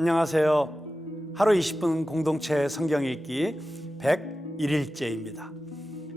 안녕하세요. 하루 20분 공동체 성경 읽기 101일째입니다.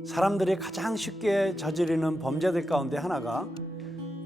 사람들이 가장 쉽게 저지르는 범죄들 가운데 하나가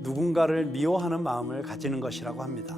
누군가를 미워하는 마음을 가지는 것이라고 합니다.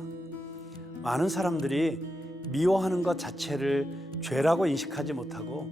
많은 사람들이 미워하는 것 자체를 죄라고 인식하지 못하고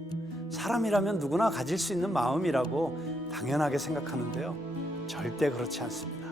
사람이라면 누구나 가질 수 있는 마음이라고 당연하게 생각하는데요. 절대 그렇지 않습니다.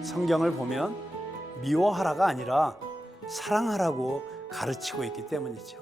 성경을 보면 미워하라가 아니라 사랑하라고 가르치고 있기 때문이죠.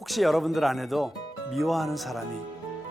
혹시 여러분들 안에도 미워하는 사람이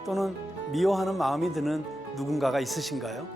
또는 미워하는 마음이 드는 누군가가 있으신가요?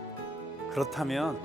그렇다면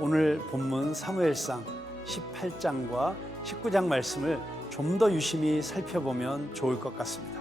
오늘 본문 사무엘상 18장과 19장 말씀을 좀 더 유심히 살펴보면 좋을 것 같습니다.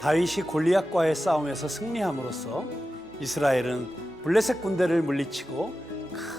다윗이 골리앗과의 싸움에서 승리함으로써 이스라엘은 블레셋 군대를 물리치고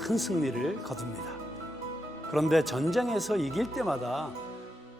큰 승리를 거둡니다. 그런데 전쟁에서 이길 때마다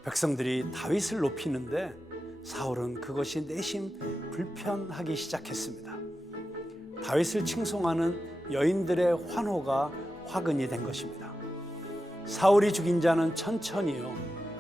백성들이 다윗을 높이는데 사울은 그것이 내심 불편하기 시작했습니다. 다윗을 칭송하는 여인들의 환호가 화근이 된 것입니다. 사울이 죽인 자는 천천히요.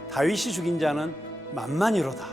다윗이 죽인 자는 만만히로다.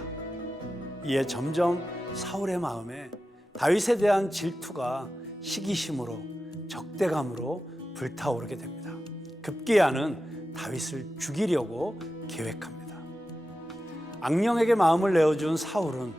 이에 점점 사울의 마음에 다윗에 대한 질투가 시기심으로 적대감으로 불타오르게 됩니다. 급기야는 다윗을 죽이려고 계획합니다. 악령에게 마음을 내어준 사울은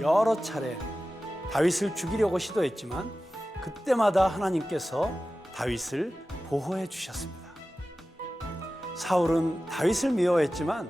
여러 차례 다윗을 죽이려고 시도했지만 그때마다 하나님께서 다윗을 보호해 주셨습니다. 사울은 다윗을 미워했지만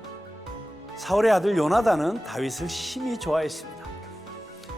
사울의 아들 요나단은 다윗을 심히 좋아했습니다.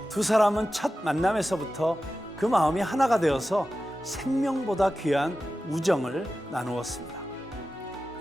두 사람은 첫 만남에서부터 그 마음이 하나가 되어서 생명보다 귀한 우정을 나누었습니다.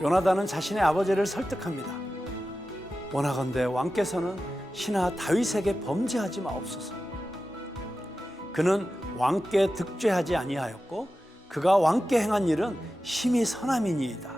요나단은 자신의 아버지를 설득합니다. 원하건대 왕께서는 신하 다윗에게 범죄하지 마옵소서. 그는 왕께 득죄하지 아니하였고 그가 왕께 행한 일은 심히 선함이니이다.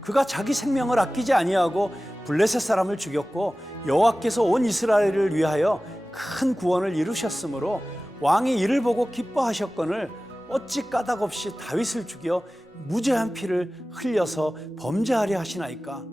그가 자기 생명을 아끼지 아니하고 블레셋 사람을 죽였고 여호와께서 온 이스라엘을 위하여 큰 구원을 이루셨으므로 왕이 이를 보고 기뻐하셨거늘 어찌 까닭 없이 다윗을 죽여 무죄한 피를 흘려서 범죄하려 하시나이까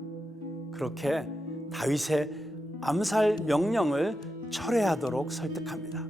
그렇게 다윗의 암살 명령을 철회하도록 설득합니다.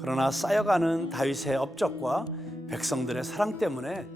그러나 쌓여가는 다윗의 업적과 백성들의 사랑 때문에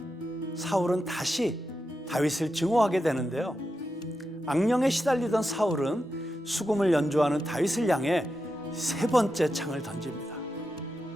사울은 다시 다윗을 증오하게 되는데요. 악령에 시달리던 사울은 수금을 연주하는 다윗을 향해 세 번째 창을 던집니다.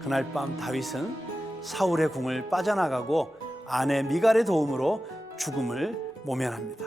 그날 밤 다윗은 사울의 궁을 빠져나가고 아내 미갈의 도움으로 죽음을 모면합니다.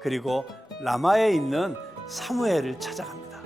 그리고 라마에 있는 사무엘을 찾아갑니다.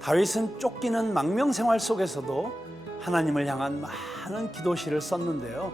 다윗은 쫓기는 망명 생활 속에서도 하나님을 향한 많은 기도시를 썼는데요.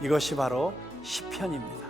이것이 바로 시편입니다.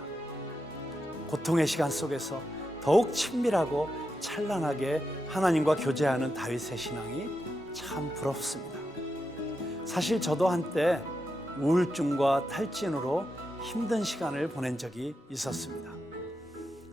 고통의 시간 속에서 더욱 친밀하고 찬란하게 하나님과 교제하는 다윗의 신앙이 참 부럽습니다. 사실 저도 한때 우울증과 탈진으로 힘든 시간을 보낸 적이 있었습니다.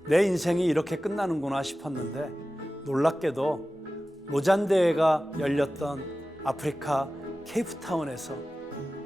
내 인생이 이렇게 끝나는구나 싶었는데 놀랍게도 로잔대회가 열렸던 아프리카 케이프타운에서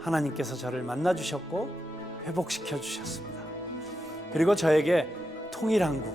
하나님께서 저를 만나 주셨고 회복시켜 주셨습니다. 그리고 저에게 통일한국,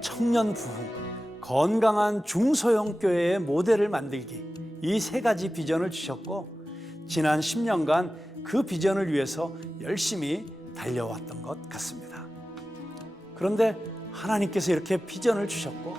청년 부흥, 건강한 중소형 교회의 모델을 만들기 이 세 가지 비전을 주셨고 지난 10년간 그 비전을 위해서 열심히 달려왔던 것 같습니다. 그런데 하나님께서 이렇게 비전을 주셨고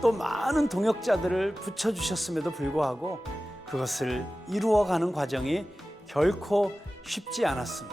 또 많은 동역자들을 붙여주셨음에도 불구하고 그것을 이루어가는 과정이 결코 쉽지 않았음을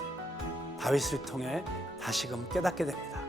다윗을 통해 다시금 깨닫게 됩니다.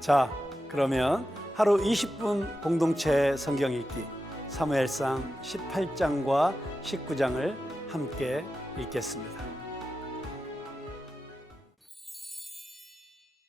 자, 그러면 하루 20분 공동체 성경 읽기 사무엘상 18장과 19장을 함께 읽겠습니다.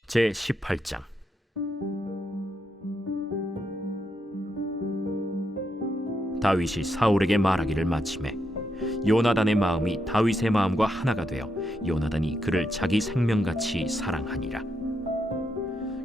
제 18장 다윗이 사울에게 말하기를 마침에 요나단의 마음이 다윗의 마음과 하나가 되어 요나단이 그를 자기 생명같이 사랑하니라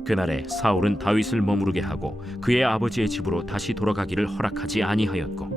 그날에 사울은 다윗을 머무르게 하고 그의 아버지의 집으로 다시 돌아가기를 허락하지 아니하였고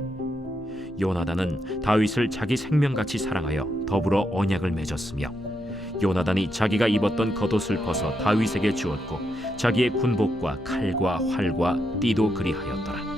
요나단은 다윗을 자기 생명같이 사랑하여 더불어 언약을 맺었으며 요나단이 자기가 입었던 겉옷을 벗어 다윗에게 주었고 자기의 군복과 칼과 활과 띠도 그리하였더라.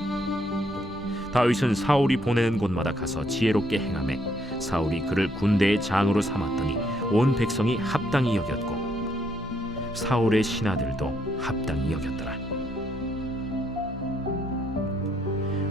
다윗은 사울이 보내는 곳마다 가서 지혜롭게 행하매 사울이 그를 군대의 장으로 삼았더니 온 백성이 합당히 여겼고 사울의 신하들도 합당히 여겼더라.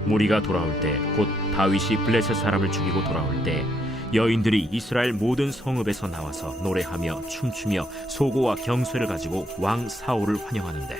무리가 돌아올 때 곧 다윗이 블레셋 사람을 죽이고 돌아올 때 여인들이 이스라엘 모든 성읍에서 나와서 노래하며 춤추며 소고와 경쇠를 가지고 왕 사울을 환영하는데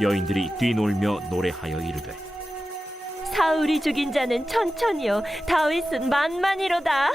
여인들이 뛰놀며 노래하여 이르되 사울이 죽인 자는 천천히요. 다윗은 만만이로다.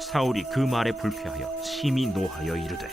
사울이 그 말에 불쾌하여 심히 노하여 이르되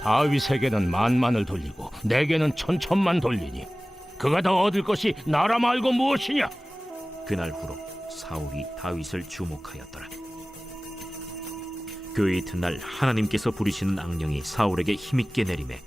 다윗에게는 만만을 돌리고 내게는 천천만 돌리니 그가 더 얻을 것이 나라 말고 무엇이냐? 그날 후로 사울이 다윗을 주목하였더라. 그 이튿날 하나님께서 부리시는 악령이 사울에게 힘있게 내림에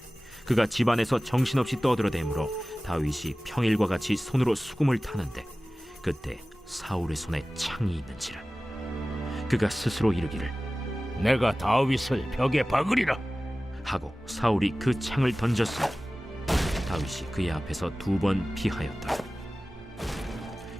그가 집안에서 정신없이 떠들어대므로 다윗이 평일과 같이 손으로 수금을 타는데 그때 사울의 손에 창이 있는지라 그가 스스로 이르기를 내가 다윗을 벽에 박으리라. 하고 사울이 그 창을 던졌으니 다윗이 그의 앞에서 두 번 피하였다.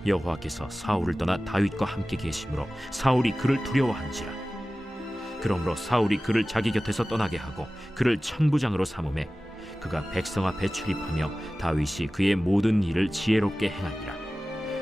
여호와께서 사울을 떠나 다윗과 함께 계심으로 사울이 그를 두려워한지라. 그러므로 사울이 그를 자기 곁에서 떠나게 하고 그를 천부장으로 삼음에 그가 백성 앞에 출입하며 다윗이 그의 모든 일을 지혜롭게 행하니라.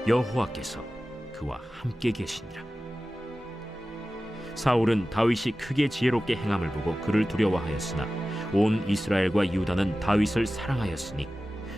여호와께서 그와 함께 계시니라. 사울은 다윗이 크게 지혜롭게 행함을 보고 그를 두려워하였으나 온 이스라엘과 유다는 다윗을 사랑하였으니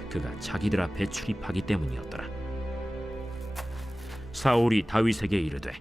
그가 자기들 앞에 출입하기 때문이었더라. 사울이 다윗에게 이르되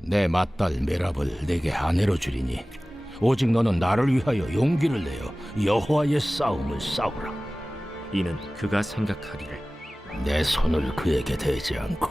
내 맏딸 메랍을 내게 아내로 주리니 오직 너는 나를 위하여 용기를 내어 여호와의 싸움을 싸우라. 이는 그가 생각하기를 내 손을 그에게 대지 않고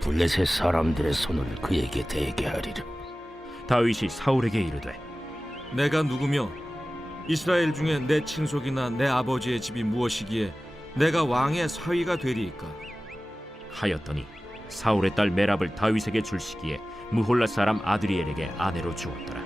블레셋 사람들의 손을 그에게 대게 하리라. 다윗이 사울에게 이르되 내가 누구며 이스라엘 중에 내 친속이나 내 아버지의 집이 무엇이기에 내가 왕의 사위가 되리이까 하였더니 사울의 딸 메랍을 다윗에게 줄 시기에 무홀라 사람 아드리엘에게 아내로 주었더라.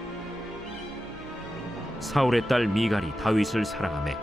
사울의 딸 미갈이 다윗을 사랑하매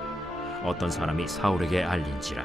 어떤 사람이 사울에게 알린지라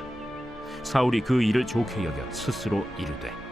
사울이 그 일을 좋게 여겨 스스로 이르되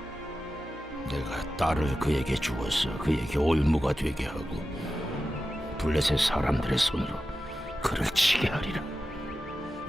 내가 딸을 그에게 주어서 그에게 올무가 되게 하고 블레셋 사람들의 손으로 그를 치게 하리라.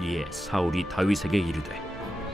이에 사울이 다윗에게 이르되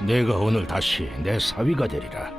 내가 오늘 다시 내 사위가 되리라.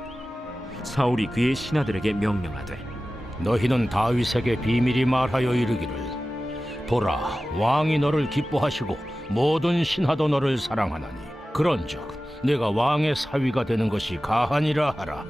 사울이 그의 신하들에게 명령하되 너희는 다윗에게 비밀이 말하여 이르기를 보라 왕이 너를 기뻐하시고 모든 신하도 너를 사랑하나니 그런즉 내가 왕의 사위가 되는 것이 가하니라 하라.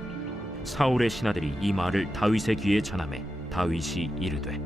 사울의 신하들이 이 말을 다윗의 귀에 전하매 다윗이 이르되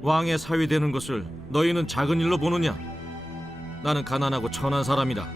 왕의 사위 되는 것을 너희는 작은 일로 보느냐 나는 가난하고 천한 사람이다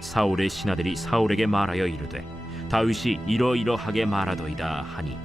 사울의 신하들이 사울에게 말하여 이르되 다윗이 이러이러하게 말하더이다 하니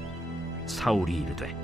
사울이 이르되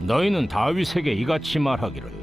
너희는 다윗에게 이같이 말하기를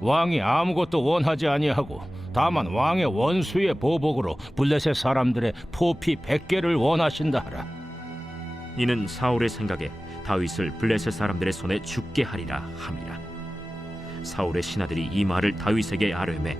왕이 아무것도 원하지 아니하고 다만 왕의 원수의 보복으로 블레셋 사람들의 포피 백개를 원하신다 하라. 이는 사울의 생각에 다윗을 블레셋 사람들의 손에 죽게 하리라 함이라. 사울의 신하들이 이 말을 다윗에게 아뢰매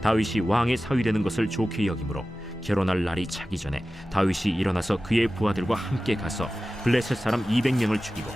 다윗이 왕의 사위 되는 것을 좋게 여기므로 결혼할 날이 차기 전에 다윗이 일어나서 그의 부하들과 함께 가서 블레셋 사람 200명을 죽이고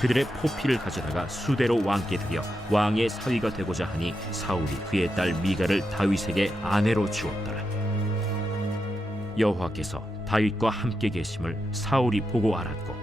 그들의 포피를 가져다가 수대로 왕께 드려 왕의 사위가 되고자 하니 사울이 그의 딸 미가를 다윗에게 아내로 주었더라. 여호와께서 다윗과 함께 계심을 사울이 보고 알았고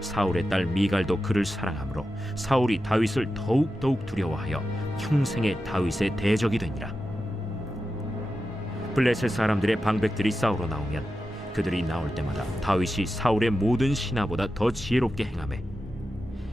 사울의 딸 미갈도 그를 사랑하므로 사울이 다윗을 더욱 더욱 두려워하여 평생의 다윗의 대적이 되니라. 블레셋 사람들의 방백들이 싸우러 나오면 그들이 나올 때마다 다윗이 사울의 모든 신하보다 더 지혜롭게 행하매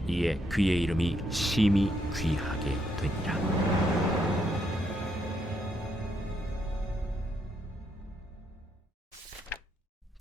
이에 그의 이름이 심히 귀하게 되니라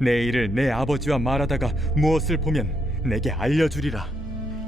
내 일을 내 아버지와 말하다가 무엇을 보면 내게 알려주리라.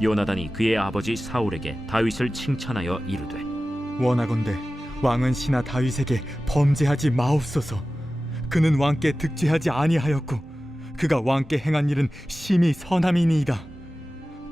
요나단이 그의 아버지 사울에게 다윗을 칭찬하여 이르되 원하건대 왕은 신하 다윗에게 범죄하지 마옵소서. 그는 왕께 득죄하지 아니하였고 그가 왕께 행한 일은 심히 선함이니이다.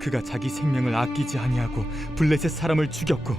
그가 자기 생명을 아끼지 아니하고 블레셋 사람을 죽였고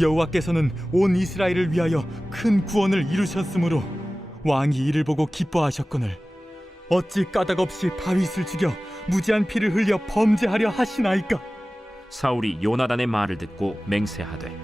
여호와께서는 온 이스라엘을 위하여 큰 구원을 이루셨으므로 왕이 이를 보고 기뻐하셨거늘 어찌 까닭없이 다윗을 죽여 무지한 피를 흘려 범죄하려 하시나이까? 사울이 요나단의 말을 듣고 맹세하되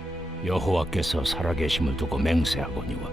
여호와께서 살아계심을 두고 맹세하거니와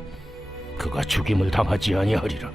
그가 죽임을 당하지 아니하리라.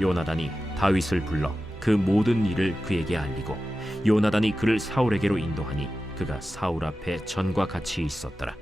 요나단이 다윗을 불러 그 모든 일을 그에게 알리고 요나단이 그를 사울에게로 인도하니 그가 사울 앞에 전과 같이 있었더라.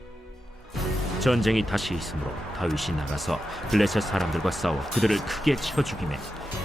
전쟁이 다시 있으므로 다윗이 나가서 블레셋 사람들과 싸워 그들을 크게 쳐 죽이매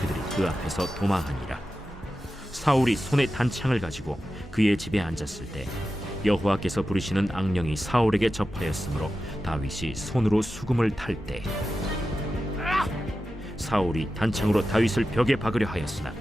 그들이 그 앞에서 도망하니라. 사울이 손에 단창을 가지고 그의 집에 앉았을 때 여호와께서 부르시는 악령이 사울에게 접하였으므로 다윗이 손으로 수금을 탈 때 사울이 단창으로 다윗을 벽에 박으려 하였으나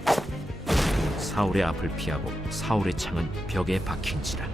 사울의 앞을 피하고 사울의 창은 벽에 박힌지라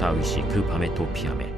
다윗이 그 밤에 도피하매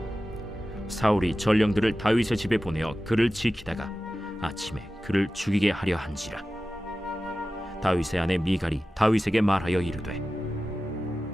사울이 전령들을 다윗의 집에 보내어 그를 지키다가 아침에 그를 죽이게 하려 한지라 다윗의 아내 미갈이 다윗에게 말하여 이르되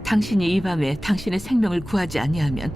당신이 이 밤에 당신의 생명을 구하지 아니하면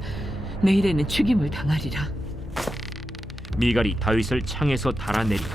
내일에는 죽임을 당하리라. 미갈이 다윗을 창에서 달아내리고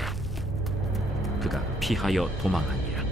그가 피하여 도망하니라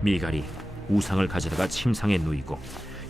미갈이 우상을 가져다가 침상에 누이고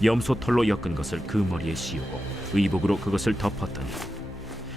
염소 털로 엮은 것을 그 머리에 씌우고 의복으로 그것을 덮었더니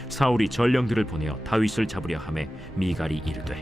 사울이 전령들을 보내어 다윗을 잡으려 함에 미갈이 이르되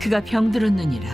그가 병들었느니라.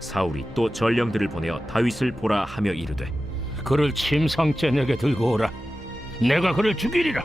사울이 또 전령들을 보내어 다윗을 보라 하며 이르되 그를 침상째 내게 들고 오라. 내가 그를 죽이리라.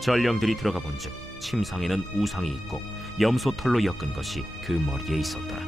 전령들이 들어가 본즉 침상에는 우상이 있고 염소 털로 엮은 것이 그 머리에 있었더라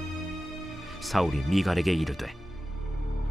사울이 미갈에게 이르되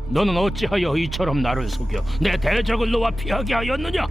너는 어찌하여 이처럼 나를 속여 내 대적을 놓아 피하게 하였느냐?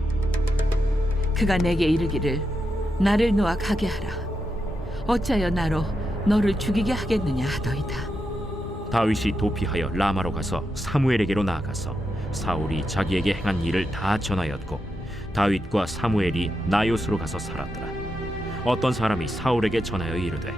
그가 내게 이르기를 나를 놓아 가게 하라. 어찌하여 나로 너를 죽이게 하겠느냐 하더이다. 다윗이 도피하여 라마로 가서 사무엘에게로 나아가서 사울이 자기에게 행한 일을 다 전하였고 다윗과 사무엘이 나요스로 가서 살았더라. 어떤 사람이 사울에게 전하여 이르되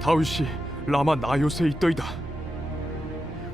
다윗이 라마 나요스에 있더이다.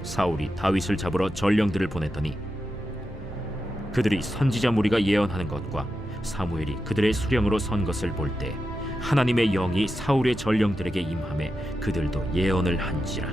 사울이 다윗을 잡으러 전령들을 보냈더니 그들이 선지자 무리가 예언하는 것과 사무엘이 그들의 수령으로 선 것을 볼 때 하나님의 영이 사울의 전령들에게 임함에 그들도 예언을 한지라.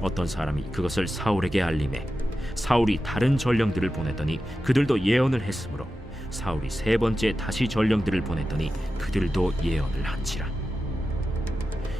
어떤 사람이 그것을 사울에게 알림해 사울이 다른 전령들을 보냈더니 그들도 예언을 했으므로 사울이 세 번째 다시 전령들을 보냈더니 그들도 예언을 한지라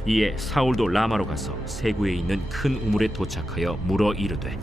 이에 사울도 라마로 가서 세구에 있는 큰 우물에 도착하여 물어 이르되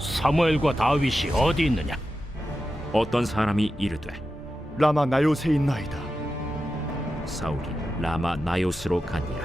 사무엘과 다윗이 어디 있느냐? 어떤 사람이 이르되 라마 나요스에 있나이다. 사울이 라마 나요스로 가니라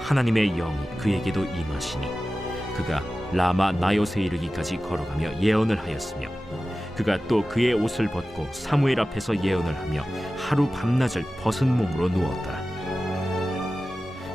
하나님의 영이 그에게도 임하시니 그가 라마 나요스에 이르기까지 걸어가며 예언을 하였으며 그가 또 그의 옷을 벗고 사무엘 앞에서 예언을 하며 하루 밤낮을 벗은 몸으로 누웠더라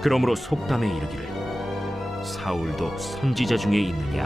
그러므로 속담에 이르기를 사울도 선지자 중에 있느냐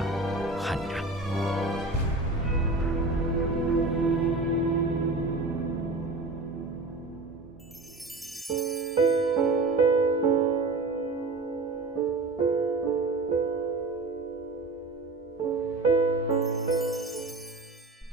하니라.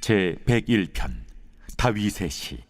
제 101편 다윗의 시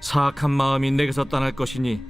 사악한 마음이 내게서 떠날 것이니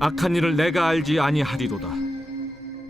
악한 일을 내가 알지 아니하리로다.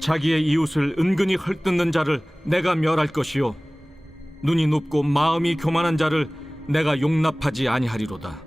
자기의 이웃을 은근히 헐뜯는 자를 내가 멸할 것이요 눈이 높고 마음이 교만한 자를 내가 용납하지 아니하리로다.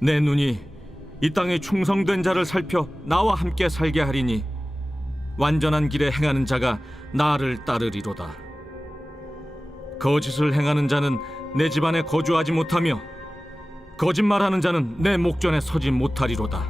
내 눈이 이 땅에 충성된 자를 살펴 나와 함께 살게 하리니 완전한 길에 행하는 자가 나를 따르리로다. 거짓을 행하는 자는 내 집안에 거주하지 못하며 거짓말하는 자는 내 목전에 서지 못하리로다.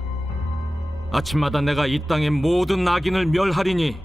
아침마다 내가 이 땅의 모든 악인을 멸하리니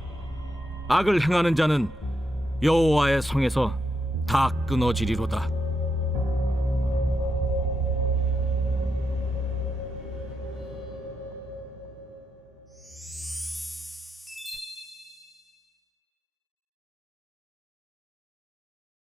악을 행하는 자는 여호와의 성에서 다 끊어지리로다.